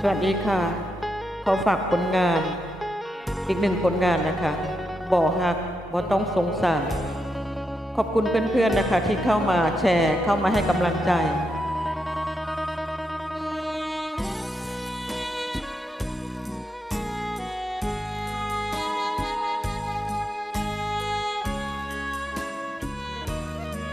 สวัสดีค่ะ ขอฝากผลงาน อีกหนึ่งผลงานนะคะ บ่อหักบ่ต้องสงสาร ขอบคุณเพื่อนๆนะคะ ที่เข้ามาแชร์เข้ามาให้กำลังใจ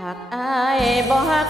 หากอา บ่ฮัก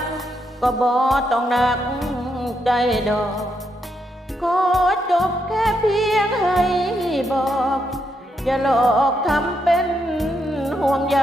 ก็บ่ต้องหนักใจดอกขอจบแค่เพียงให้บอก อย่าหลอกทำเป็นห่วงใย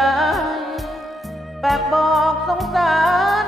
แปากบอกสงสาร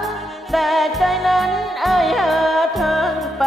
แต่ใจนั้นเอ้ยเห่อเทิงไป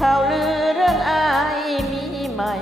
ข่าวลือเรื่องอายมีใหม่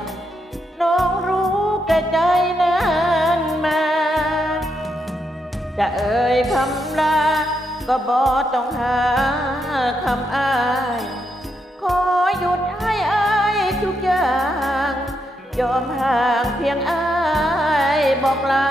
น้องรู้แก่ใจนั้นมา จะเอ่ยคำลา ก็บอต้องหาคำอาย ขอหยุดให้อายทุกอย่าง ยอมห่างเพียงอายบอกลา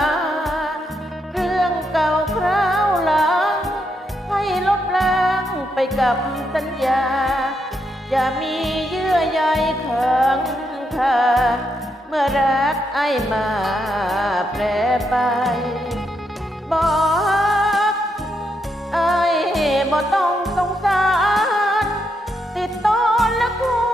เรื่องเก่าคราวหลัง ให้ลบล้างไปกับสัญญา อย่ามีเยื่อใยขิงคาเมื่อรักไอ้มาแปรไปบอก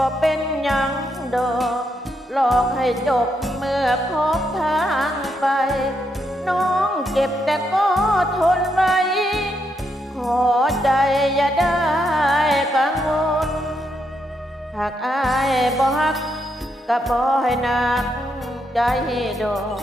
บ่เป็นหยังดอกหลอกให้จบเมื่อพบทางไป น้องเก็บแต่ก็ทนไว้ ขอใจอย่าได้กังวลหากอายบ่ฮักก็บ่ให้หนักใจดอก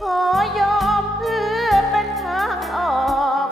ขอยอมเพื่อเป็นทางออก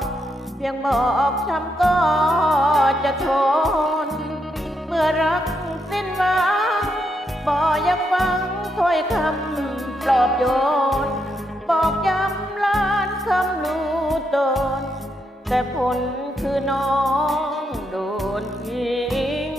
เพียงบอกช้ำก็จะทน เมื่อรัก สิ้นหวังบ่อยากฟังถ้อยคำปลอบโยน บอกย้ำล้านคำรู้ตน แต่ผลคือน้องโดนทิ้ง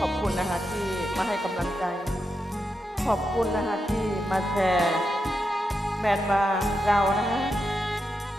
ขอบคุณนะคะที่มาให้กำลังใจ ขอบคุณนะคะที่มาแชร์แมนมาเรานะคะ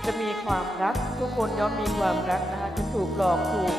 จะมีความรัก ทุกคนย่อมมีความรักนะคะจะถูกหลอกถูก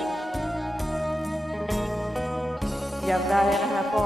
อย่างไรนะคะก็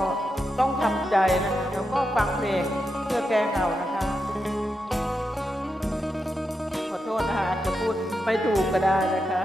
ต้องทำใจนะคะแล้วก็ฟังเพลงเพื่อแก้เหงานะคะ ขอโทษนะคะอาจจะพูดไม่ถูกก็ได้นะคะ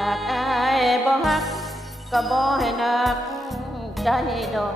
หากอายบ่ฮักก็บ่ให้นักใจดอก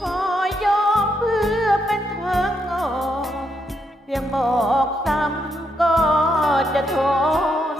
ขอยอมเพื่อเป็นทางออกเพียงบอกซ้ำก็จะทน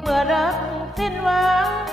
เมื่อรักสิ้นหวัง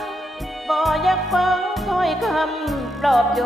กฟังถ้อยคำปลอบโย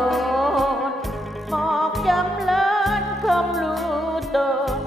นบอกย้ำล้านคำรู้ตน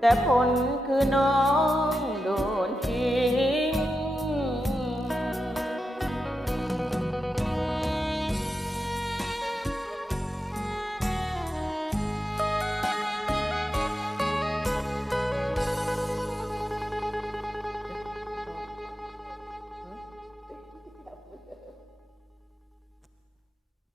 แต่ผลคือน้องโดนทิ้ง